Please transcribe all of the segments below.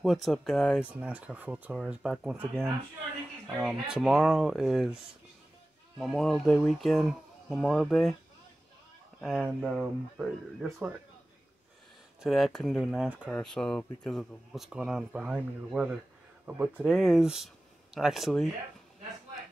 What's up, guys? NASCAR Full Tour is back once again. Um, tomorrow is Memorial Day weekend, Memorial Day, and um, guess what? Today I couldn't do NASCAR, so because of what's going on behind me, the weather. Uh, but today is actually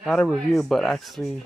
not a review, but actually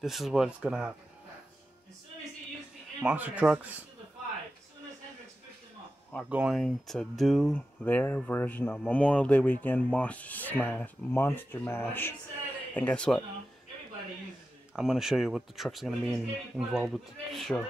this is what's gonna happen. Monster trucks are going to do their version of Memorial Day weekend Monster Smash, Monster Mash. And guess what? I'm going to show you what the trucks are going to be in, involved with the show.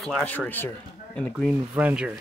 Flash Racer in the Green Avenger,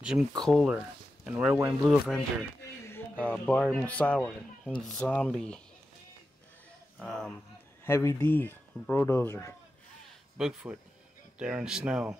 Jim Kohler and Red, White, and Blue Avenger, uh, Bari Musawwir and Zombie, um, Heavy D, Brodozer, Bigfoot, Darren Snell,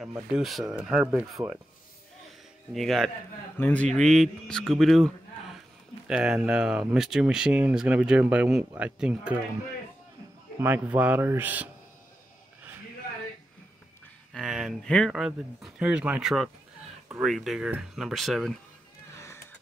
and Medusa and her Bigfoot. And you got Lindsay Reed, Scooby Doo, and uh, Mystery Machine is gonna be driven by I think um, Mike Waters. And here are the here's my truck, Gravedigger number seven,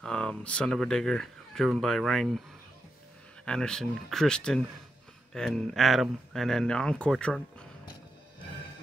um, Son of a Digger, driven by Ryan Anderson, Kristen, and Adam, and then the Encore truck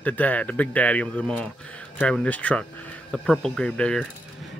the dad, the big daddy of them all, driving this truck, the purple Gravedigger.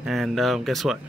And um, guess what?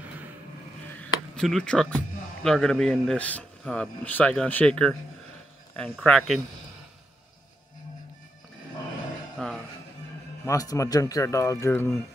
Two new trucks are going to be in this uh, Saigon Shaker and Kraken. Uh, Monster Mutt Junkyard Dog driven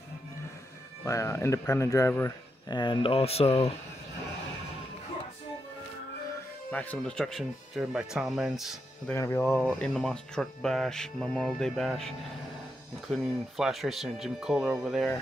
by an independent driver. And also Maximum Destruction driven by Tom Meents. They're going to be all in the Monster Truck Bash, Memorial Day Bash, including Flash Racer and Jim Kohler over there.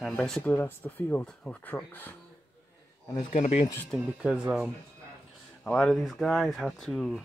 And basically that's the field of trucks. And it's going to be interesting because um, a lot of these guys have to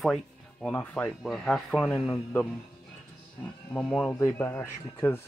fight, well not fight, but have fun in the, the Memorial Day Bash because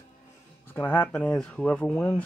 what's going to happen is whoever wins,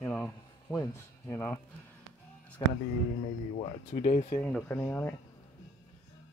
you know, wins, you know. To be maybe, what, a two-day thing depending on it.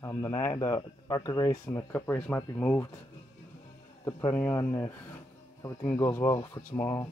Um, the night, the ARCA race and the Cup race might be moved, depending on if everything goes well for tomorrow.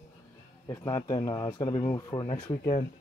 If not, then uh, it's gonna be moved for next weekend.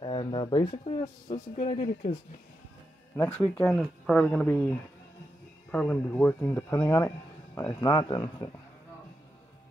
And uh, basically, that's, that's a good idea because next weekend is probably gonna be probably gonna be working depending on it. But if not, then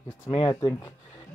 because to me, I think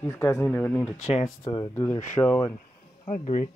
these guys need to need a chance to do their show, and I agree.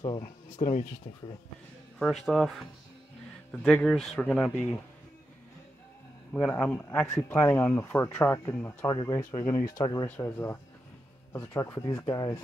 So it's gonna be interesting for me. First off, the diggers we're gonna be we're gonna I'm actually planning on for a truck and the Target Race. We're gonna use Target Racer as a as a truck for these guys.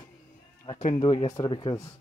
I couldn't do it yesterday because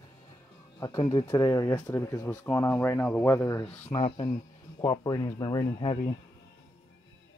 I couldn't do it today or yesterday because what's going on right now. The weather not been cooperating. It's been raining heavy.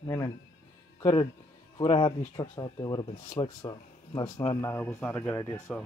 Man, it could have if would have had these trucks out there would have been slick. So that's not that was not a good idea. So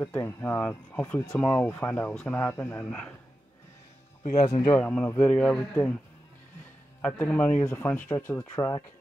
good thing. Uh, hopefully tomorrow we'll find out what's gonna happen and hope you guys enjoy. I'm gonna video everything. I think I'm gonna use the front stretch of the track,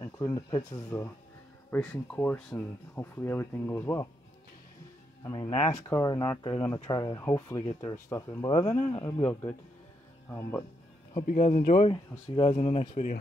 including the pits as the racing course, and hopefully everything goes well. I mean, NASCAR and ARCA are gonna try to hopefully get their stuff in, but other than that, it'll be all good. Um, but hope you guys enjoy. I'll see you guys in the next video.